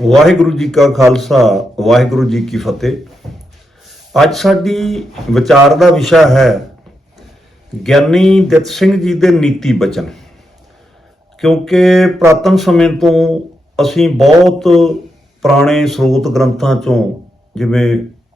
ਵਾਹਿਗੁਰੂ ਜੀ ਕਾ ਖਾਲਸਾ, ਵਾਹਿਗੁਰੂ ਜੀ ਕੀ ਫਤਿਹ। ਅੱਜ ਸਾਡੀ ਵਿਚਾਰ ਦਾ ਵਿਸ਼ਾ ਹੈ ਗਿਆਨੀ ਦਿੱਤ ਸਿੰਘ ਜੀ ਦੇ ਨੀਤੀ ਬਚਨ। ਕਿਉਂਕਿ ਪ੍ਰਾਤਨ ਸਮੇਂ ਤੋਂ ਅਸੀਂ ਬਹੁਤ ਪੁਰਾਣੇ ਸਰੋਤ ਗ੍ਰੰਥਾਂ ਚੋਂ ਜਿਵੇਂ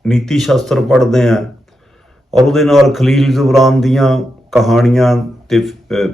ਨੀਤੀ ਸ਼ਾਸਤਰ ਪੜ੍ਹਦੇ ਆਂ ਔਰ ਉਹਦੇ ਨਾਲ ਖਲੀਲ ਜ਼ੁਬਰਾਨ ਦੀਆਂ ਕਹਾਣੀਆਂ ਤੇ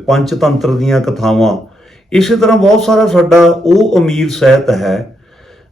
ਪੰਚਤੰਤਰ ਦੀਆਂ ਕਥਾਵਾਂ, ਇਸੇ ਤਰ੍ਹਾਂ ਬਹੁਤ ਸਾਰਾ ਸਾਡਾ ਉਹ ਅਮੀਰ ਸਹਿਤ ਹੈ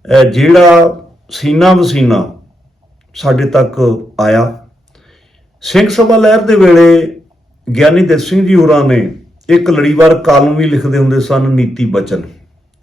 ਜਿਹੜਾ ਸੀਨਾ ਵਸੀਨਾ ਸਾਡੇ ਤੱਕ ਆਇਆ। ਸਿੰਘ ਸਭਾ ਲਹਿਰ ਦੇ ਵੇਲੇ ਗਿਆਨੀ ਦਿੱਤ ਸਿੰਘ ਜੀ ਹੋਰਾਂ ਨੇ ਇੱਕ ਲੜੀਵਾਰ ਕਾਲਮ ਵੀ ਲਿਖਦੇ ਹੁੰਦੇ ਸਨ, ਨੀਤੀ ਬਚਨ।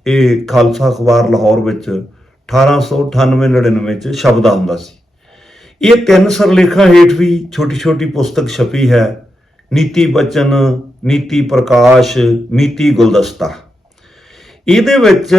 ਇਹ ਖਾਲਸਾ ਅਖਬਾਰ ਲਾਹੌਰ ਵਿੱਚ 1898-99 'ਚ ਛਪਦਾ ਹੁੰਦਾ ਸੀ। ਇਹ ਤਿੰਨ ਸਰਲੇਖਾਂ ਹੇਠ ਵੀ ਛੋਟੀ-ਛੋਟੀ ਪੁਸਤਕ ਛਪੀ ਹੈ। ਨੀਤੀ ਬਚਨ, ਨੀਤੀ ਪ੍ਰਕਾਸ਼, ਨੀਤੀ ਗੁਲਦਸਤਾ। ਇਹਦੇ ਵਿੱਚ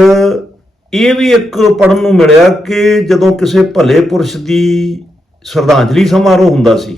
ਇਹ ਵੀ ਇੱਕ ਪੜਨ ਨੂੰ ਮਿਲਿਆ ਕਿ ਜਦੋਂ ਕਿਸੇ ਭਲੇ ਪੁਰਸ਼ ਦੀ ਸ਼ਰਧਾਂਜਲੀ ਸਮਾਰੋਹ ਹੁੰਦਾ ਸੀ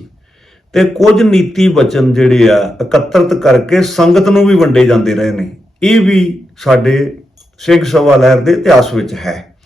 ਤੇ ਕੁਝ ਨੀਤੀ ਵਚਨ ਜਿਹੜੇ ਆ ਇਕੱਤਰਿਤ ਕਰਕੇ ਸੰਗਤ ਨੂੰ ਵੀ ਵੰਡੇ ਜਾਂਦੇ ਰਹੇ ਨੇ। ਇਹ ਵੀ ਸਾਡੇ ਸਿੰਘ ਸਭਾ ਲਹਿਰ ਦੇ ਇਤਿਹਾਸ ਵਿੱਚ ਹੈ।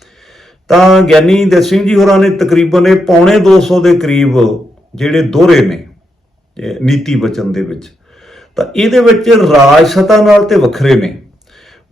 ਤਾਂ ਗਿਆਨੀ ਦਤ ਸਿੰਘ ਜੀ ਹੋਰਾਂ ਨੇ ਤਕਰੀਬਨ ਇਹ ਪੌਣੇ 200 ਦੇ ਕਰੀਬ ਜਿਹੜੇ ਦੋਹਰੇ ਨੇ ਨੀਤੀ ਵਚਨ ਦੇ ਵਿੱਚ। ਤਾਂ ਇਹਦੇ ਵਿੱਚ ਰਾਜ ਸਤਾ ਨਾਲ ਤੇ ਵੱਖਰੇ ਨੇ।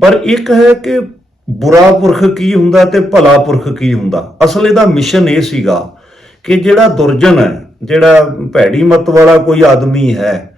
ਪਰ ਇੱਕ ਹੈ ਕਿ ਬੁਰਾ ਪੁਰਖ ਕੀ ਹੁੰਦਾ ਤੇ ਭਲਾ ਪੁਰਖ ਕੀ ਹੁੰਦਾ? ਅਸਲ ਇਹਦਾ ਮਿਸ਼ਨ ਇਹ ਸੀਗਾ ਕਿ ਜਿਹੜਾ ਦੁਰਜਨ ਹੈ, ਜਿਹੜਾ ਭੈੜੀ ਮਤ ਵਾਲਾ ਕੋਈ ਆਦਮੀ ਹੈ,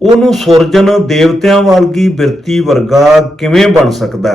ਉਹਨੂੰ ਸੁਰਜਨ ਦੇਵਤਿਆਂ ਵਰਗੀ ਬਿਰਤੀ ਵਰਗਾ ਕਿਵੇਂ ਬਣ ਸਕਦਾ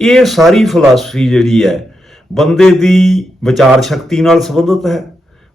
ਇਹ ਸਾਰੀ ਫਿਲਾਸਫੀ ਜਿਹੜੀ ਹੈ, ਬੰਦੇ ਦੀ ਵਿਚਾਰ ਸ਼ਕਤੀ ਨਾਲ ਸੰਬੰਧਿਤ ਹੈ,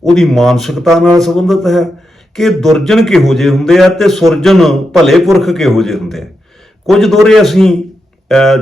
ਉਹਦੀ ਮਾਨਸਿਕਤਾ ਨਾਲ ਸੰਬੰਧਿਤ ਹੈ ਕਿ ਦੁਰਜਨ ਕਿਹੋ ਜਿਹੇ ਹੁੰਦੇ ਆ ਤੇ ਸੁਰਜਨ ਭਲੇ ਪੁਰਖ ਕਿਹੋ ਜਿਹੇ ਹੁੰਦੇ ਆ? ਕੁਝ ਦੋਰੇ ਅਸੀਂ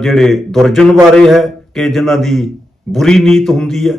ਜਿਹੜੇ ਦੁਰਜਨ ਬਾਰੇ ਹੈ ਕਿ ਜਿਨ੍ਹਾਂ ਦੀ ਬੁਰੀ ਨੀਤ ਹੁੰਦੀ ਹੈ।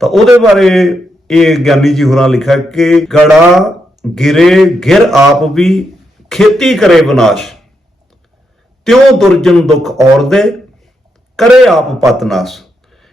ਤਾਂ ਉਹਦੇ ਬਾਰੇ ਇਹ ਗਿਆਨੀ ਜੀ ਹੋਰਾਂ ਲਿਖਿਆ ਕਿ ਗੜਾ ਗਿਰੇ, ਗਿਰ ਆਪ ਵੀ, ਖੇਤੀ ਕਰੇ ਵਿਨਾਸ਼। ਤਿਉ ਦੁਰਜਨ ਦੁਖ ਔਰ ਦੇ, ਕਰੇ ਆਪ ਪਤਨਾਸ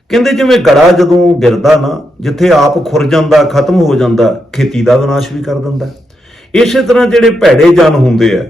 ਕਹਿੰਦੇ ਜਿਵੇਂ ਗੜਾ ਜਦੋਂ ਗਿਰਦਾ ਨਾ, ਜਿੱਥੇ ਆਪ ਖੁਰ ਜਾਂਦਾ, ਖਤਮ ਹੋ ਜਾਂਦਾ, ਖੇਤੀ ਦਾ ਵਿਨਾਸ਼ ਵੀ ਕਰ ਦਿੰਦਾ। ਇਸੇ ਤਰ੍ਹਾਂ ਜਿਹੜੇ ਭੈੜੇ ਜਨ ਹੁੰਦੇ ਆ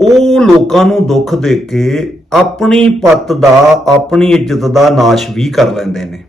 ਉਹ ਲੋਕਾਂ ਨੂੰ ਦੁੱਖ ਦੇ ਕੇ ਆਪਣੀ ਪੱਤ ਦਾ, ਆਪਣੀ ਇੱਜ਼ਤ ਦਾ ਨਾਸ਼ ਵੀ ਕਰ ਲੈਂਦੇ ਨੇ।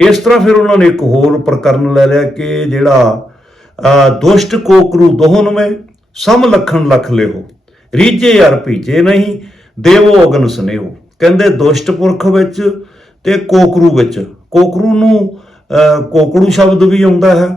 ਇਸ ਤਰ੍ਹਾਂ ਫਿਰ ਉਹਨਾਂ ਨੇ ਇੱਕ ਹੋਰ ਪ੍ਰਕਰਨ ਲੈ ਲਿਆ ਕਿ ਜਿਹੜਾ ਦੁਸ਼ਟ ਕੋਕਰੂ ਦੋਹਨ ਮੇ, ਸਮ ਲਖਣ ਲਖ ਲਿਓ, ਰੀਝੇ ਯਾਰ ਭੀਜੇ ਨਹੀਂ, ਦੇਵੋ ਅਗਨ ਸਨੇਹੋ ਕਹਿੰਦੇ ਦੁਸ਼ਟ ਪੁਰਖ ਵਿੱਚ ਤੇ ਕੋਕਰੂ ਵਿੱਚ। ਕੋਕਰੂ ਨੂੰ ਕੋਕੜੂ ਸ਼ਬਦ ਵੀ ਆਉਂਦਾ ਹੈ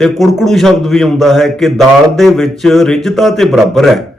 ਤੇ ਕੁੜਕੜੂ ਸ਼ਬਦ ਵੀ ਆਉਂਦਾ ਹੈ ਕਿ ਦਾਲ ਦੇ ਵਿੱਚ ਰਿੱਝਤਾ ਤੇ ਬਰਾਬਰ ਹੈ।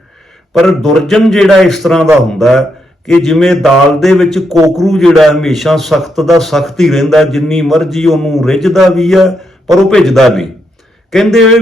ਪਰ ਦੁਰਜਨ ਜਿਹੜਾ ਇਸ ਤਰ੍ਹਾਂ ਦਾ ਹੁੰਦਾ ਕਿ ਜਿਵੇਂ ਦਾਲ ਦੇ ਵਿੱਚ ਕੋਕਰੂ ਜਿਹੜਾ ਹਮੇਸ਼ਾ ਸਖਤ ਦਾ ਸਖਤ ਹੀ ਰਹਿੰਦਾ, ਜਿੰਨੀ ਮਰਜ਼ੀ ਉਹਨੂੰ ਰਿੱਝਦਾ ਵੀ ਹੈ, ਪਰ ਉਹ ਭਿੱਜਦਾ ਨਹੀਂ। ਕਹਿੰਦੇ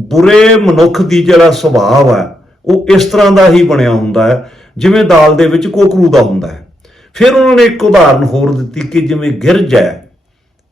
ਬੁਰੇ ਮਨੁੱਖ ਦੀ ਜਿਹੜਾ ਸੁਭਾਅ ਹੈ, ਉਹ ਇਸ ਤਰ੍ਹਾਂ ਦਾ ਹੀ ਬਣਿਆ ਹੁੰਦਾ ਹੈ, ਜਿਵੇਂ ਦਾਲ ਦੇ ਵਿੱਚ ਕੋਕਰੂ ਦਾ ਹੁੰਦਾ ਹੈ। ਫਿਰ ਉਹਨਾਂ ਨੇ ਇੱਕ ਉਦਾਹਰਨ ਹੋਰ ਦਿੱਤੀ ਕਿ ਜਿਵੇਂ ਗਿਰਜ ਹੈ,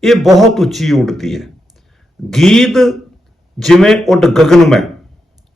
ਇਹ ਬਹੁਤ ਉੱਚੀ ਉੱਡਦੀ ਹੈ। ਗੀਤ ਜਿਵੇਂ ਉੱਡ ਗਗਨ ਮੈਂ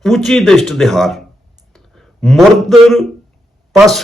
ਉੱਚੀ ਦਿਸ਼ਟ ਦੇ ਹਾਰ ਮੁਰਦਰ ਪਸ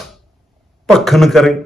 ਭਖਣ ਕਰੇ।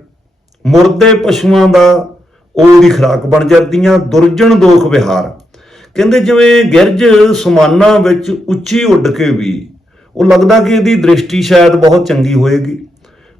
ਮੁਰਦੇ ਪਸ਼ੂਆਂ ਦਾ ਉਹਦੀ ਖੁਰਾਕ ਬਣ ਜਾਂਦੀਆਂ, ਦੁਰਜਣ ਦੋਖ ਵਿਹਾਰ। ਕਹਿੰਦੇ ਜਿਵੇਂ ਗਿਰਜ ਸਮਾਨਾਂ ਵਿੱਚ ਉੱਚੀ ਉੱਡ ਕੇ ਵੀ, ਉਹ ਲੱਗਦਾ ਕਿ ਇਹਦੀ ਦ੍ਰਿਸ਼ਟੀ ਸ਼ਾਇਦ ਬਹੁਤ ਚੰਗੀ ਹੋਏਗੀ।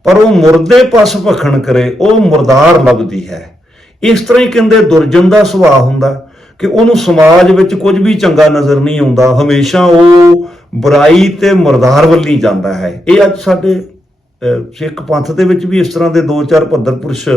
ਪਰ ਉਹ ਮੁਰਦੇ ਪਸ ਭਖਣ ਕਰੇ, ਉਹ ਮੁਰਦਾਰ ਲੱਭਦੀ ਹੈ। ਇਸ ਤਰ੍ਹਾਂ ਹੀ ਕਹਿੰਦੇ ਦੁਰਜਨ ਦਾ ਸੁਭਾਅ ਹੁੰਦਾ ਕਿ ਉਹਨੂੰ ਸਮਾਜ ਵਿੱਚ ਕੁਝ ਵੀ ਚੰਗਾ ਨਜ਼ਰ ਨਹੀਂ ਆਉਂਦਾ। ਹਮੇਸ਼ਾ ਉਹ ਬੁਰਾਈ ਤੇ ਮਰਦਾਰ ਵੱਲੀ ਜਾਂਦਾ ਹੈ। ਇਹ ਅੱਜ ਸਾਡੇ ਸਿੱਖ ਪੰਥ ਦੇ ਵਿੱਚ ਵੀ ਇਸ ਤਰ੍ਹਾਂ ਦੇ ਦੋ ਚਾਰ ਭੱਦਰ ਪੁਰਸ਼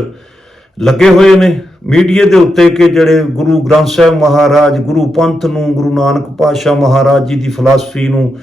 ਲੱਗੇ ਹੋਏ ਨੇ। ਮੀਡੀਆ ਦੇ ਉੱਤੇ ਕਿ ਜਿਹੜੇ ਗੁਰੂ ਗ੍ਰੰਥ ਸਾਹਿਬ ਮਹਾਰਾਜ, ਗੁਰੂ ਪੰਥ ਨੂੰ, ਗੁਰੂ ਨਾਨਕ ਪਾਤਸ਼ਾਹ ਮਹਾਰਾਜ ਜੀ ਦੀ ਫਿਲਾਸਫੀ ਨੂੰ,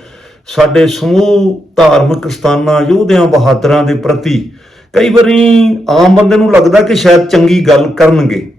ਸਾਡੇ ਸਮੂਹ ਧਾਰਮਿਕ ਸਥਾਨਾਂ ਯੋਧਿਆਂ ਬਹਾਦਰਾਂ ਦੇ ਪ੍ਰਤੀ ਕਈ ਵਾਰੀ ਆਮ ਬੰਦੇ ਨੂੰ ਲੱਗਦਾ ਕਿ ਸ਼ਾਇਦ ਚੰਗੀ ਗੱਲ ਕਰਨਗੇ।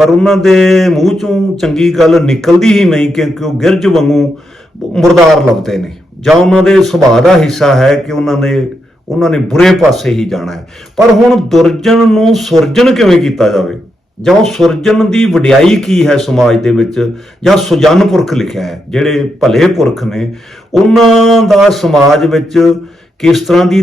ਪਰ ਉਹਨਾਂ ਦੇ ਮੂੰਹ ਚੋਂ ਚੰਗੀ ਗੱਲ ਨਿਕਲਦੀ ਹੀ ਨਹੀਂ ਕਿਉਂਕਿ ਉਹ ਗਿਰਜ ਵਾਂਗੂ ਮੁਰਦਾਰ ਲੱਭਦੇ ਨੇ। ਜਾਂ ਉਹਨਾਂ ਦੇ ਸੁਭਾਅ ਦਾ ਹਿੱਸਾ ਹੈ ਕਿ ਉਹਨਾਂ ਨੇ ਉਹਨਾਂ ਨੇ ਬੁਰੇ ਪਾਸੇ ਹੀ ਜਾਣਾ ਹੈ। ਪਰ ਹੁਣ ਦੁਰਜਨ ਨੂੰ ਸੁਰਜਨ ਕਿਵੇਂ ਕੀਤਾ ਜਾਵੇ? ਜਾਂ ਉਹ ਸੁਰਜਨ ਦੀ ਵਡਿਆਈ ਕੀ ਹੈ ਸਮਾਜ ਦੇ ਵਿੱਚ? ਜਾਂ ਸੁਜਨ ਪੁਰਖ ਲਿਖਿਆ ਹੈ? ਜਿਹੜੇ ਭਲੇ ਪੁਰਖ ਨੇ, ਉਹਨਾਂ ਦਾ ਸਮਾਜ ਵਿੱਚ ਕਿਸ ਤਰ੍ਹਾਂ ਦੀ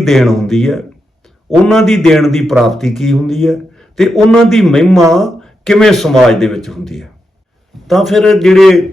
ਦੇਣ ਹੁੰਦੀ ਹੈ? ਉਹਨਾਂ ਦੀ ਦੇਣ ਦੀ ਪ੍ਰਾਪਤੀ ਕੀ ਹੁੰਦੀ ਹੈ? ਤੇ ਉਹਨਾਂ ਦੀ ਮਹਿਮਾ ਕਿਵੇਂ ਸਮਾਜ ਦੇ ਵਿੱਚ ਹੁੰਦੀ ਹੈ? ਤਾਂ ਫਿਰ ਜਿਹੜੇ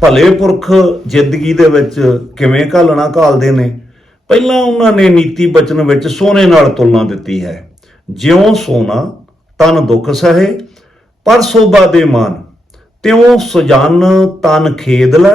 ਭਲੇ ਪੁਰਖ ਜ਼ਿੰਦਗੀ ਦੇ ਵਿੱਚ ਕਿਵੇਂ ਘਾਲਣਾ ਘਾਲਦੇ ਨੇ? ਪਹਿਲਾਂ ਉਹਨਾਂ ਨੇ ਨੀਤੀ ਬਚਨ ਵਿੱਚ ਸੋਨੇ ਨਾਲ ਤੁਲਨਾ ਦਿੱਤੀ ਹੈ। ਜਿਉਂ ਸੋਨਾ, ਤਨ ਦੁੱਖ ਸਹੇ, ਪਰ ਸੋਭਾ ਦੇ ਮਾਨ। ਤਿਉ ਸੁਜਾਨ ਤਨ ਖੇਦ ਲੈ,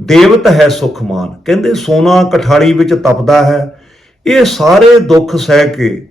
ਦੇਵਤ ਹੈ ਸੁਖ ਮਾਨ। ਕਹਿੰਦੇ ਸੋਨਾ ਕਠਾੜੀ ਵਿੱਚ ਤਪਦਾ ਹੈ। ਇਹ ਸਾਰੇ ਦੁੱਖ ਸਹਿ ਕੇ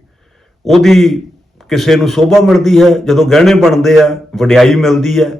ਉਹਦੀ ਕਿਸੇ ਨੂੰ ਸੋਭਾ ਮਿਲਦੀ ਹੈ, ਜਦੋਂ ਗਹਿਣੇ ਬਣਦੇ ਆ, ਵਡਿਆਈ ਮਿਲਦੀ ਹੈ।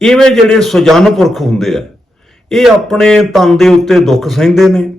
ਇਵੇਂ ਜਿਹੜੇ ਸੁਜਨ ਪੁਰਖ ਹੁੰਦੇ ਆ, ਇਹ ਆਪਣੇ ਤਨ ਦੇ ਉੱਤੇ ਦੁੱਖ ਸਹਿੰਦੇ ਨੇ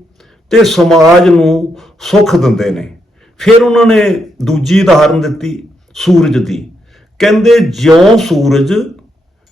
ਤੇ ਸਮਾਜ ਨੂੰ ਸੁੱਖ ਦਿੰਦੇ ਨੇ। ਫਿਰ ਉਹਨਾਂ ਨੇ ਦੂਜੀ ਉਦਾਹਰਨ ਦਿੱਤੀ, ਸੂਰਜ ਦੀ। ਕਹਿੰਦੇ, ਜਿਉਂ ਸੂਰਜ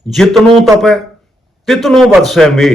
ਜਿਤਨੋ ਤਪੈ, ਤਿਤਨੋਂ ਵਰਸੈ ਮੇ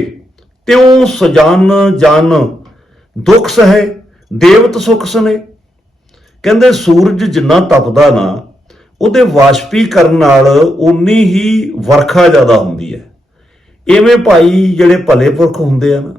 ਤਿਉ ਸਜਨ ਜਨ ਦੁੱਖ ਸਹੈ, ਦੇਵਤ ਸੁਖ ਸਨੇ। ਕਹਿੰਦੇ, ਸੂਰਜ ਜਿੰਨਾ ਤਪਦਾ ਨਾ ਉਹਦੇ ਵਾਸ਼ਪੀਕਰਨ ਨਾਲ ਉਨੀ ਹੀ ਵਰਖਾ ਜ਼ਿਆਦਾ ਹੁੰਦੀ ਹੈ। ਐਵੇਂ ਭਾਈ ਜਿਹੜੇ ਭਲੇ ਪੁਰਖ ਹੁੰਦੇ ਆ ਨਾ,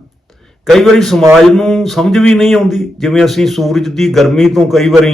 ਕਈ ਵਾਰੀ ਸਮਾਜ ਨੂੰ ਸਮਝ ਵੀ ਨਹੀਂ ਆਉਂਦੀ। ਜਿਵੇਂ ਅਸੀਂ ਸੂਰਜ ਦੀ ਗਰਮੀ ਤੋਂ ਕਈ ਵਾਰੀ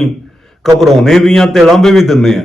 ਘਬਰਾਉਨੇ ਵੀ ਆ ਤੇ ਲਾਂਭੇ ਵੀ ਦਿੰਨੇ ਆ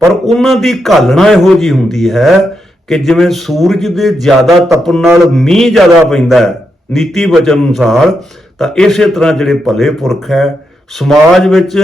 ਪਰ ਉਹਨਾਂ ਦੀ ਘਾਲਣਾ ਇਹੋ ਜੀ ਹੁੰਦੀ ਹੈ ਕਿ ਜਿਵੇਂ ਸੂਰਜ ਦੇ ਜ਼ਿਆਦਾ ਤਪਣ ਨਾਲ ਮੀਂਹ ਜ਼ਿਆਦਾ ਪੈਂਦਾ ਹੈ ਨੀਤੀ ਵਚਨ ਅਨੁਸਾਰ, ਤਾਂ ਇਸੇ ਤਰ੍ਹਾਂ ਜਿਹੜੇ ਭਲੇ ਪੁਰਖ ਹੈ, ਸਮਾਜ ਵਿੱਚ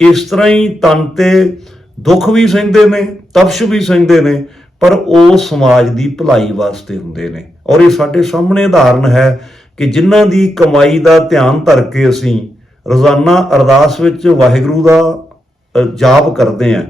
ਇਸ ਤਰ੍ਹਾਂ ਹੀ ਤਨ ਤੇ ਦੁੱਖ ਵੀ ਸਹਿੰਦੇ ਨੇ, ਤਪਸ਼ ਵੀ ਸਹਿੰਦੇ ਨੇ, ਪਰ ਉਹ ਸਮਾਜ ਦੀ ਭਲਾਈ ਵਾਸਤੇ ਹੁੰਦੇ ਨੇ। ਔਰ ਇਹ ਸਾਡੇ ਸਾਹਮਣੇ ਉਦਾਹਰਨ ਹੈ ਕਿ ਜਿਨ੍ਹਾਂ ਦੀ ਕਮਾਈ ਦਾ ਧਿਆਨ ਧਰ ਕੇ ਅਸੀਂ ਰੋਜ਼ਾਨਾ ਅਰਦਾਸ ਵਿੱਚ ਵਾਹਿਗੁਰੂ ਦਾ ਜਾਪ ਕਰਦੇ ਆਂ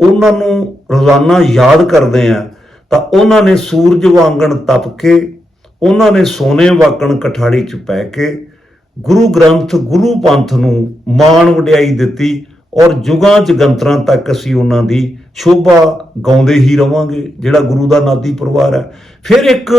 ਉਹਨਾਂ ਨੂੰ ਰੋਜ਼ਾਨਾ ਯਾਦ ਕਰਦੇ ਆਂ ਤਾਂ ਉਹਨਾਂ ਨੇ ਸੂਰਜ ਵਾਂਗਣ ਤਪ ਕੇ, ਉਹਨਾਂ ਨੇ ਸੋਨੇ ਵਾਕਣ ਕਠਾੜੀ 'ਚ ਪੈ ਕੇ, ਗੁਰੂ ਗ੍ਰੰਥ, ਗੁਰੂ ਪੰਥ ਨੂੰ ਮਾਣ ਵਡਿਆਈ ਦਿੱਤੀ ਔਰ ਯੁਗਾਂ ਚ ਗੰਤਰਾਂ ਤੱਕ ਅਸੀਂ ਉਹਨਾਂ ਦੀ ਸ਼ੋਭਾ ਗਾਉਂਦੇ ਹੀ ਰਵਾਂਗੇ, ਜਿਹੜਾ ਗੁਰੂ ਦਾ ਨਾਦੀ ਪਰਿਵਾਰ ਹੈ। ਫਿਰ ਇੱਕ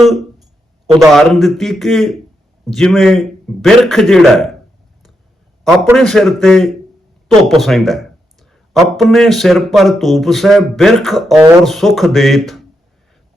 ਉਦਾਹਰਨ ਦਿੱਤੀ ਕਿ ਜਿਵੇਂ ਬਿਰਖ ਜਿਹੜਾ ਆਪਣੇ ਸਿਰ ਤੇ ਧੁੱਪ ਸੈਂਦਾ ਆਪਣੇ ਸਿਰ ਪਰ ਧੂਪ ਸਹਿ, ਬਿਰਖ ਔਰ ਸੁਖ ਦੇਤ।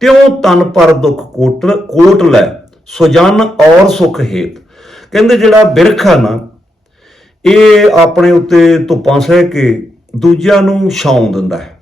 ਤਿਉ ਤਨ ਪਰ ਦੁਖ ਕੋਟ ਕੋਟ ਲੈ, ਸੁਜਨ ਔਰ ਸੁਖ ਹੇਤ। ਕਹਿੰਦੇ ਜਿਹੜਾ ਬਿਰਖ ਆ ਨਾ ਇਹ ਆਪਣੇ ਉੱਤੇ ਧੁੱਪਾਂ ਸਹਿ ਕੇ ਦੂਜਿਆਂ ਨੂੰ ਛਾਂ ਦਿੰਦਾ ਹੈ।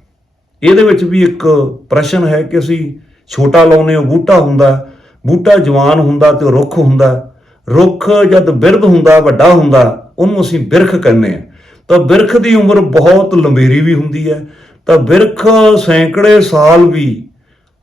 ਇਹਦੇ ਵਿੱਚ ਵੀ ਇੱਕ ਪ੍ਰਸ਼ਨ ਹੈ ਕਿ ਅਸੀਂ ਛੋਟਾ ਲਾਉਨੇ ਉਹ ਬੂਟਾ ਹੁੰਦਾ, ਬੂਟਾ ਜਵਾਨ ਹੁੰਦਾ ਤੇ ਰੁੱਖ ਹੁੰਦਾ। ਰੁੱਖ ਜਦ ਬਿਰਧ ਹੁੰਦਾ, ਵੱਡਾ ਹੁੰਦਾ, ਉਹਨੂੰ ਅਸੀਂ ਬਿਰਖ ਕਹਿੰਦੇ ਆ ਤਾਂ ਬਿਰਖ ਦੀ ਉਮਰ ਬਹੁਤ ਲੰਬੇਰੀ ਵੀ ਹੁੰਦੀ ਹੈ। ਤਾਂ ਬਿਰਖ ਸੈਂਕੜੇ ਸਾਲ ਵੀ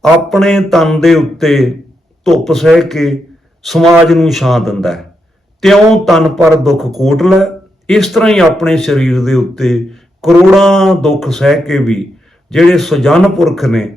ਆਪਣੇ ਤਨ ਦੇ ਉੱਤੇ ਧੁੱਪ ਸਹਿ ਕੇ ਸਮਾਜ ਨੂੰ ਛਾਂ ਦਿੰਦਾ ਹੈ। ਤਿਉਂ ਤਨ ਪਰ ਦੁੱਖ ਕੋਟ ਲੈ ਇਸ ਤਰ੍ਹਾਂ ਹੀ ਆਪਣੇ ਸਰੀਰ ਦੇ ਉੱਤੇ ਕਰੋੜਾਂ ਦੁੱਖ ਸਹਿ ਕੇ ਵੀ ਜਿਹੜੇ ਸੁਜਨ ਪੁਰਖ ਨੇ,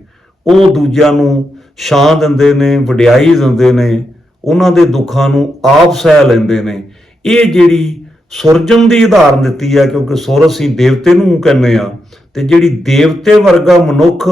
ਉਹ ਦੂਜਿਆਂ ਨੂੰ ਛਾਂ ਦਿੰਦੇ ਨੇ, ਵਡਿਆਈ ਦਿੰਦੇ ਨੇ, ਉਹਨਾਂ ਦੇ ਦੁੱਖਾਂ ਨੂੰ ਆਪ ਸਹਿ ਲੈਂਦੇ ਨੇ। ਇਹ ਜਿਹੜੀ ਸੁਰਜਨ ਦੀ ਉਦਾਹਰਨ ਦਿੱਤੀ ਹੈ ਕਿਉਂਕਿ ਸੁਰ ਅਸੀਂ ਦੇਵਤੇ ਨੂੰ ਕਹਿੰਦੇ ਆ, ਤੇ ਜਿਹੜੀ ਦੇਵਤੇ ਵਰਗਾ ਮਨੁੱਖ,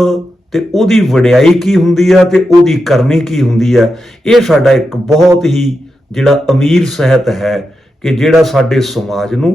ਤੇ ਉਹਦੀ ਵਡਿਆਈ ਕੀ ਹੁੰਦੀ ਆ, ਤੇ ਉਹਦੀ ਕਰਨੀ ਕੀ ਹੁੰਦੀ ਆ, ਇਹ ਸਾਡਾ ਇੱਕ ਬਹੁਤ ਹੀ ਜਿਹੜਾ ਅਮੀਰ ਸਹਿਤ ਹੈ। ਕਿ ਜਿਹੜਾ ਸਾਡੇ ਸਮਾਜ ਨੂੰ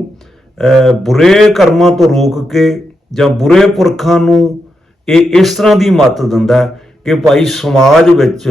ਬੁਰੇ ਕਰਮਾਂ ਤੋਂ ਰੋਕ ਕੇ ਜਾਂ ਬੁਰੇ ਪੁਰਖਾਂ ਨੂੰ ਇਹ ਇਸ ਤਰ੍ਹਾਂ ਦੀ ਮੱਤ ਦਿੰਦਾ ਕਿ ਭਾਈ ਸਮਾਜ ਵਿੱਚ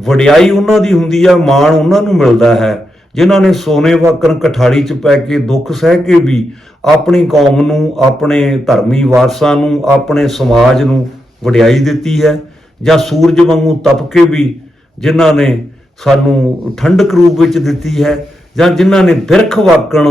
ਵਡਿਆਈ ਉਹਨਾਂ ਦੀ ਹੁੰਦੀ ਆ, ਮਾਣ ਉਹਨਾਂ ਨੂੰ ਮਿਲਦਾ ਹੈ, ਜਿਨ੍ਹਾਂ ਨੇ ਸੋਨੇ ਵਾਕਰ ਕਠਾੜੀ 'ਚ ਪੈ ਕੇ ਦੁੱਖ ਸਹਿ ਕੇ ਵੀ ਆਪਣੀ ਕੌਮ ਨੂੰ, ਆਪਣੇ ਧਰਮੀ ਵਾਰਸਾਂ ਨੂੰ, ਆਪਣੇ ਸਮਾਜ ਨੂੰ ਵਡਿਆਈ ਦਿੱਤੀ ਹੈ ਜਾਂ ਸੂਰਜ ਵਾਂਗੂ ਤਪ ਕੇ ਵੀ ਜਿਨ੍ਹਾਂ ਨੇ ਸਾਨੂੰ ਠੰਡਕ ਰੂਪ ਵਿੱਚ ਦਿੱਤੀ ਹੈ ਜਾਂ ਜਿਨ੍ਹਾਂ ਨੇ ਬਿਰਖ ਵਾਕਣ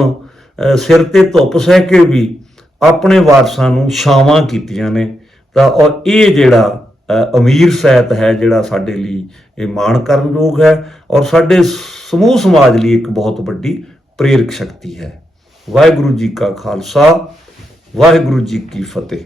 ਸਿਰ ਤੇ ਧੁੱਪ ਸਹਿ ਕੇ ਵੀ ਆਪਣੇ ਵਾਰਸਾਂ ਨੂੰ ਛਾਵਾਂ ਕੀਤੀਆਂ ਨੇ, ਤਾਂ ਔਰ ਇਹ ਜਿਹੜਾ ਅਮੀਰ ਸਹਿਤ ਹੈ ਜਿਹੜਾ ਸਾਡੇ ਲਈ ਇਹ ਮਾਣ ਕਰਨ ਯੋਗ ਹੈ ਔਰ ਸਾਡੇ ਸਮੂਹ ਸਮਾਜ ਲਈ ਇੱਕ ਬਹੁਤ ਵੱਡੀ ਪ੍ਰੇਰਕ ਸ਼ਕਤੀ ਹੈ। ਵਾਹਿਗੁਰੂ ਜੀ ਕਾ ਖਾਲਸਾ, ਵਾਹਿਗੁਰੂ ਜੀ ਕੀ ਫਤਿਹ।